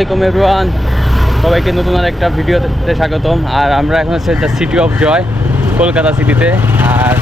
আলাইকুম এভরিওয়ান সবাইকে নতুন আর একটা ভিডিওতে স্বাগতম। আর আমরা এখন হচ্ছে the city of joy Kolkata সিটিতে আর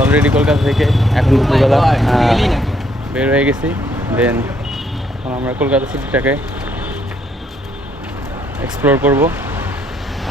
অলরেডি কলকাতা থেকে এখন দুপুরবেলা বের হয়ে গেছি। দেন এখন আমরা কলকাতা সিটিটাকে এক্সপ্লোর করব।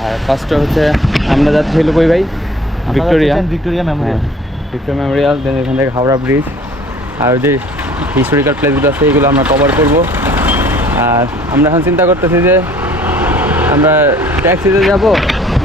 আর ফার্স্টটা হচ্ছে আমরা যাচ্ছি হলো কই ভাই? Victoria Victoria Memorial Victoria Memorial then এখান থেকে হাওড়া ব্রিজ আর যে হিস্টোরিক্যাল প্লেসগুলো আছে এগুলো আমরা কভার করব। আর আমরা এখন চিন্তা করতেছি যে আমরা ট্যাক্সিতে যাব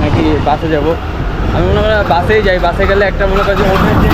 নাকি বাসে যাব? আমি মনে করি বাসেই যাই। বাসে গেলে একটা মনে করি যে হোটেল যে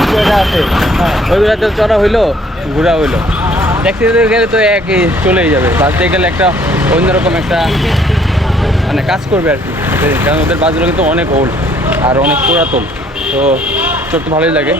বিষয়টা আছে ওইগুলোতে চড়া হইল, ঘোরা হইল। ট্যাক্সিতে গেলে তো একই চলেই যাবে। বাসে গেলে একটা অন্যরকম একটা মানে কাজ করবে আর কি। কারণ ওদের বাসগুলো কিন্তু অনেক ওল্ড আর অনেক পুরাতন। তো চড়তে ভালোই লাগে।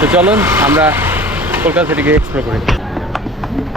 তো চলুন, আমরা কলকাতা সিটিকে এক্সপ্লোর করি।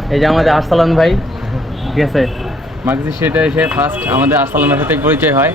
এই যে আমাদের আরসালান ভাই ঠিক আছে মাগজি সেটা এসে ফার্স্ট আমাদের আরসালানের সাথে পরিচয় হয়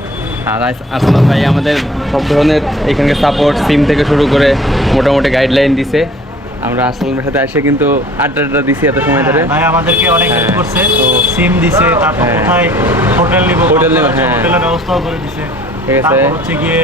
আর আরসালান ভাই আমাদের সব ধরনের এখানকার সাপোর্ট সিম থেকে শুরু করে মোটামুটি গাইডলাইন দিছে আমরা আরসালানের সাথে এসে কিন্তু আড্ডা আড্ডা দিছি এত সময় ধরে ভাই আমাদেরকে অনেক হেল্প হ্যাঁ, করছে তো- সিম দিছে তারপর হ্যাঁ। কোথায় হোটেল নিব হোটেল নিবো, হ্যাঁ। হোটেলের ব্যবস্থাও করে দিছে। তারপর হচ্ছে গিয়ে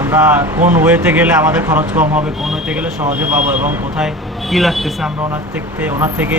আমরা কোন ওয়েতে গেলে আমাদের খরচ কম হবে কোন ওয়েতে গেলে সহজে পাবো এবং কোথায় কি লাগতেছে আমরা ওনার থেকে ওনার থেকে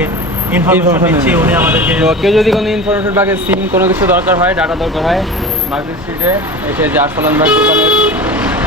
ইনফরমেশন Information নিচ্ছি উনি আমাদেরকে কেউ যদি কোনো ইনফরমেশন সিম কোনো কিছু দরকার হয় ডাটা দরকার হয় মার্কেট স্ট্রিটে এসে যে আরসালান ভাই দোকানের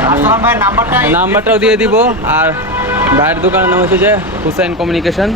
আমি- ভাই নাম্বারটা নাম্বারটাও দিয়ে দিব। আর ভাইয়ের দোকানের নাম হচ্ছে যে হুসাইন কমিউনিকেশন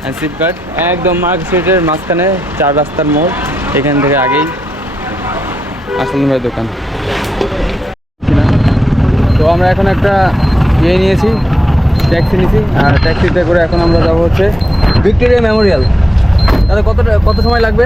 অ্যান্ড ফ্লিপকার্ট একদম স্ট্রিটের মাঝখানে চার রাস্তার মোড় এখান থেকে আগেই আসলাম ভাইয়ের দোকান। তো আমরা এখন একটা ইয়ে নিয়েছি ট্যাক্সি নিয়েছি আর ট্যাক্সিতে করে এখন আমরা যাব হচ্ছে ভিক্টোরিয়া মেমোরিয়াল তাহলে কত কত সময় লাগবে?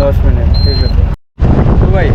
দশ মিনিট ঠিক আছে। তো ভাই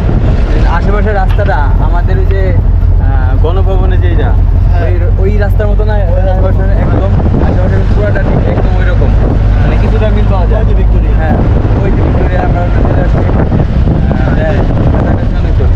এই আশেপাশের রাস্তাটা আমাদের ওই যে আহ, গণভবনে যে যা ওই ওই রাস্তার মতো না আশেপাশে একদম আশেপাশের পুরাটা ঠিক একদম ওই রকম মানে কিছুটা মিল পাওয়া যায় ওই যে ভিক্টোরিয়া। হ্যাঁ ওই যে ভিক্টোরিয়া আমরা ওটা চলে আসছি আহ, হ্যাঁ, কাছাকাছি অনেক দূর।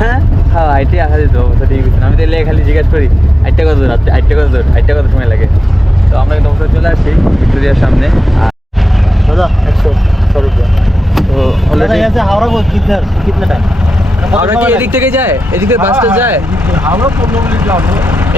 হ্যাঁ হ্যাঁ আইটি আসা যেত অবশ্য গাড়িতে খালি জিজ্ঞাসা করি আটটা কত দূর? আটটা কত দূর? আটটা কত সময় লাগে? তো আমরা কিন্তু চলে আসি ভিক্টোরিয়ার সামনে। দাদা একশো রুপিয়া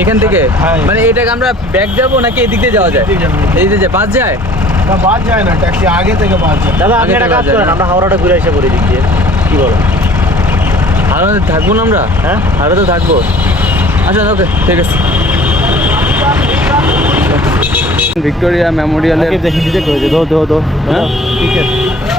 এখান থেকে? মানে আমরা যাব নাকি এদিক দিয়ে যাওয়া যায়? হাওড়াটা ঘুরে কি থাকব না আমরা? হ্যাঁ? হাওড়াতে থাকব? আচ্ছা ওকে ঠিক আছে। ভিক্টোরিয়া মেমোরিয়ালের দেখি দিতে করেছে দো দো দো হ্যাঁ? টিকিট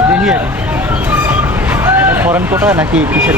দেখি ফরেন কোটা নাকি কিসের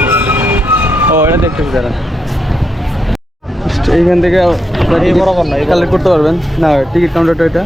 ও এটা দেখতেছি দাঁড়া এইখান থেকে কালেক্ট করতে পারবেন। না টিকিট কাউন্টারটা এটা।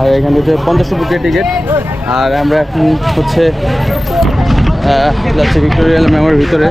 আর এখান থেকে পঞ্চাশ রুপিয়া টিকিট আর আমরা এখন হচ্ছে যাচ্ছি ভিক্টোরিয়াল মেমোর ভিতরে।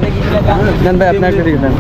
দেন ভাই আপনার একটা টিকিট দেন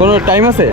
কোনো টাইম আছে?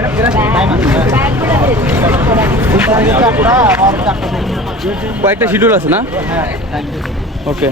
কয়েকটা শিডিউল আছে না? ওকে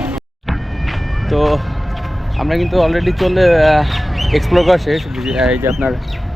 তো আমরা কিন্তু অলরেডি চলে এক্সপ্লোর করা শেষ, এই যে আপনার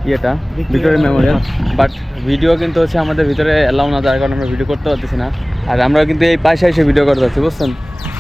ইয়েটা ভিক্টোরিয়া মেমোরিয়াল বাট ভিডিও কিন্তু হচ্ছে আমাদের ভিতরে অ্যালাউ না, যার কারণে আমরা ভিডিও করতে পারতেছি না। আর আমরা কিন্তু এই পাশে এসে ভিডিও করতে পারছি, বুঝছেন?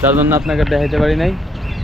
যার জন্য আপনাকে দেখাতে পারি নাই।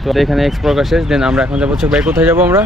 তো এখানে এক্সপ্লোর করা শেষ দেন আমরা এখন যাব ভাই কোথায় যাব আমরা?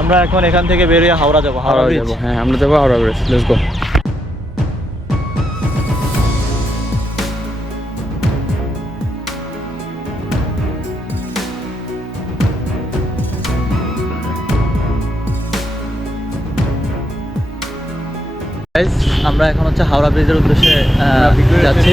আমরা এখন এখান থেকে বেরিয়ে হাওড়া যাব হাওড়া যাব হ্যাঁ আমরা যাব হাওড়া ব্রিজ লেটস গো আমরা এখন হচ্ছে হাওড়া ব্রিজের উদ্দেশ্যে যাচ্ছি।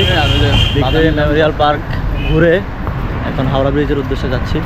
মেমোরিয়াল পার্ক ঘুরে। এখন হাওড়া ব্রিজের উদ্দেশ্যে যাচ্ছি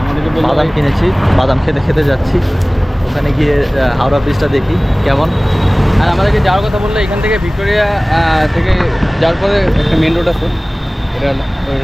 আমাদেরকে বললো বাদাম ভাই- কিনেছি বাদাম খেতে খেতে যাচ্ছি ওখানে গিয়ে আহ, হাওড়া ব্রিজটা দেখি কেমন আর আমাদেরকে যাওয়ার কথা বললে এখান থেকে ভিক্টোরিয়া আহ, থেকে যাওয়ার পরে একটা মেন রোড আছে এটা ওই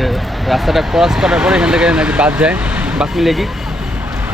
রাস্তাটা ক্রস করার পরে এখান থেকে নাকি বাস যায় বাস मिलेगी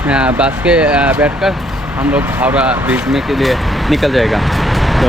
हाँ, बस के अ, बैठकर हम लोग हावड़ा ब्रिज में के लिए निकल जाएगा तो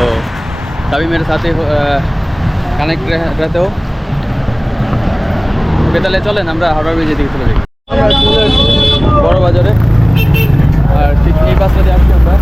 तभी मेरे साथ ही কানেক্ট रहते हो তাহলে চলেন আমরা হাওড়া ব্রিজের দিকে চলে যাই। বড় বাজারে আর ঠিক এই বাসটাতে আসছি আমরা।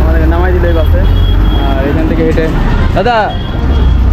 আমাদেরকে নামাই দিল এই বাসে আর এখান থেকে হেঁটে দাদা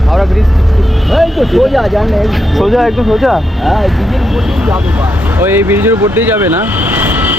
হাওড়া ব্রিজ এই তো সোজা জানে সোজা একদম সোজা? হ্যাঁ যাব ও এই ব্রিজের উপর দিয়ে যাবে না?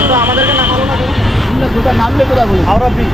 তো আমাদেরকে নামালো না? নামলে কোথায় হাওড়া ব্রিজ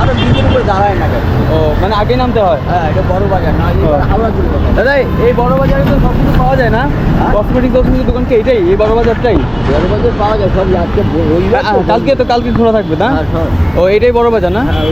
আর ব্রিজের উপরে দাঁড়ায় না কেন? ও মানে আগে নামতে হয়? হ্যাঁ এটা বড় বাজার না। হাওড়া দুর্গ দাদা এই বড় বাজারে তো সব কিছু পাওয়া যায় না? হ্যাঁ? কসমেটিক কসমেটিক দোকান কি এটাই? এই বড় বাজারটাই? বড় বাজার পাওয়া যায় সব আজকে রবিবার কালকে তো কালকে খোলা থাকবে না? হ্যাঁ, ও এটাই বড় বাজার না? হ্যাঁ।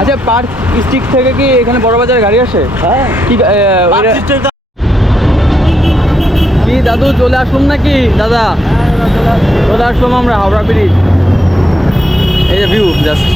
আচ্ছা পার্ক স্ট্রিট থেকে কি এখানে বড় বাজারে গাড়ি আসে? হ্যাঁ। কি কি দাদু চলে আসুন নাকি? দাদা চলে আসলাম আমরা হাওড়া ব্রিজ। এই যে ভিউ জাস্ট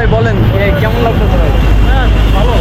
ভাই বলেন এ, কেমন লাগতো ভাই হ্যাঁ ভালো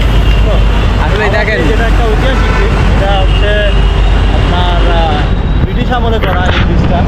আসলে দেখেন। যেটা একটা ঐতিহাসিক এটা হচ্ছে আপনার ব্রিটিশ আমলে করা এই ব্রিজটা।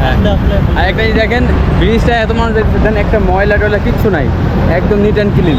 হ্যাঁ। আর একটা দেখেন ব্রিজটা এত মানুষ একটা ময়লা টয়লা কিচ্ছু নাই একদম নিট অ্যান্ড ক্লিন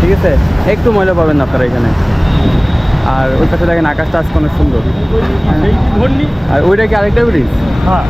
ঠিক আছে? একটু ময়লা পাবেন না আপনারা এখানে। আর ওই পাশে দেখেন আকাশটা আজকে অনেক সুন্দর। আর ওইটা কি আরেকটা ব্রিজ হ্যাঁ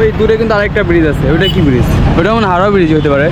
ওই দূরে কিন্তু আরেকটা ব্রিজ আছে। ওইটা কি ব্রিজ ওটা মানে হাওড়া ব্রিজ হতে পারে।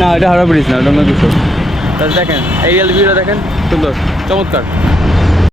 না, এটা হাওড়া ব্রিজ না ওটা অন্য কিছু। দেখেন এই ভিউটা দেখেন, সুন্দর, চমৎকার।